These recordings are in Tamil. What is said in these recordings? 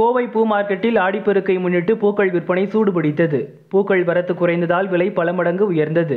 கோவை பூ மார்க்கெட்டில் ஆடிப்பெருக்கை முன்னிட்டு பூக்கள் விற்பனை சூடுபிடித்தது. பூக்கள் வரத்து குறைந்ததால் விலை பல மடங்கு உயர்ந்தது.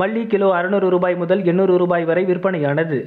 மல்லி கிலோ அறுநூறு ரூபாய் முதல் எண்ணூறு ரூபாய் வரை விற்பனையானது.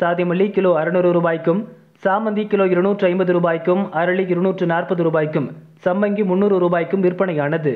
சாதி மல்லி கிலோ அறுநூறு ரூபாய்க்கும் சாமந்தி கிலோ இருநூற்று ஐம்பது ரூபாய்க்கும் அரளி இருநூற்று நாற்பது ரூபாய்க்கும் சம்மங்கி முந்நூறு ரூபாய்க்கும் விற்பனையானது.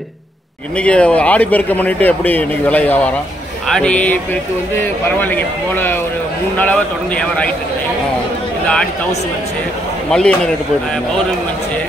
இன்னைக்கு ஆடிப்பெருக்கை முன்னிட்டு எப்படி இன்னைக்கு விலை வியாபாரம்? ஆடி பெருக்கு வந்து பரவாயில்லைங்க. போல ஒரு மூணு நாளாவே தொடர்ந்து வியாபாரம் ஆகிட்டு இருக்கு. இந்த ஆடி தவுசு வந்துச்சு. மல்லி என்ன ரேட்டு போயிட்டு பௌர்ணமி வந்துச்சு.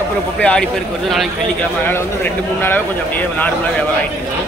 அப்புறம் இப்போ அப்படியே ஆடி பெருக்கு வருது. நாளைக்கு வெள்ளிக்கிழமை. அதனால் வந்து ரெண்டு மூணு நாளாவே கொஞ்சம் அப்படியே நார்மலாக வியாபாரம் ஆகிட்டு இருக்கு.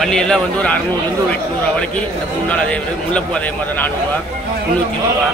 மல்லி எல்லாம் வந்து ஒரு அறநூறுலேருந்து ஒரு எட்நூறுவா வரைக்கும். இந்த மூணு நாள் அதே மாதிரி முல்லைப்பூ அதே மாதிரி தான் நானூறுரூவா முந்நூற்றி ரூபா.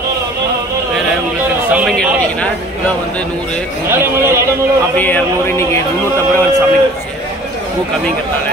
வேறு உங்களுக்கு சம்பங்கி எடுத்தீங்கன்னா கிலோ வந்து நூறு அப்படியே இரநூறு இன்றைக்கி முந்நூற்றம்பது ரூபா வந்துச்சு பூ கம்மிங்கிறதால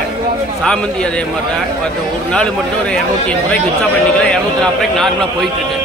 சாமந்தி அதே மாதிரி தான் அந்த ஒரு நாள் மட்டும் ஒரு இரநூத்தி எண்பது ரூபாய்க்கு விச்சா பண்ணிக்கலாம் இரநூத்தி நாற்பது ரூபாய்க்கு நார்மலாக போயிட்டுருக்கு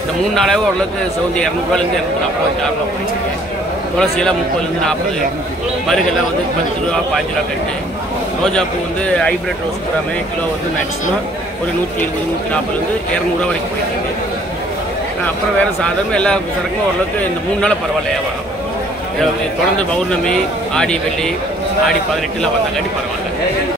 இந்த மூணு நாளாவே ஓரளவுக்கு சவுந்தி இரநூறுவாலேருந்து இரநூத்தி நாற்பது ரூபாய்க்கு நார்மலாக போயிட்டுருக்கு துளசியெல்லாம் முப்பதுலேருந்து நாற்பது. மருகெல்லாம் வந்து பத்து ரூபா பாஞ்சு ரூபா கட்டு. ரோஜாப்பூ வந்து ஹைப்ரிட் ரோஸ் பூராமே கிலோ வந்து மேக்ஸிமம் ஒரு நூற்றி இருபது நூற்றி நாற்பதுலேருந்து இரநூறுவா வரைக்கும் போயிட்டுருக்கு அப்புறம் வேறு சாதாரண எல்லா சரக்கும் ஓரளவுக்கு இந்த மூணு நாள் பரவாயில்ல வரும். தொடர்ந்து பௌர்ணமி ஆடி வெள்ளி ஆடி பதினெட்டுலாம் வந்தாங்காட்டி பரவாயில்ல.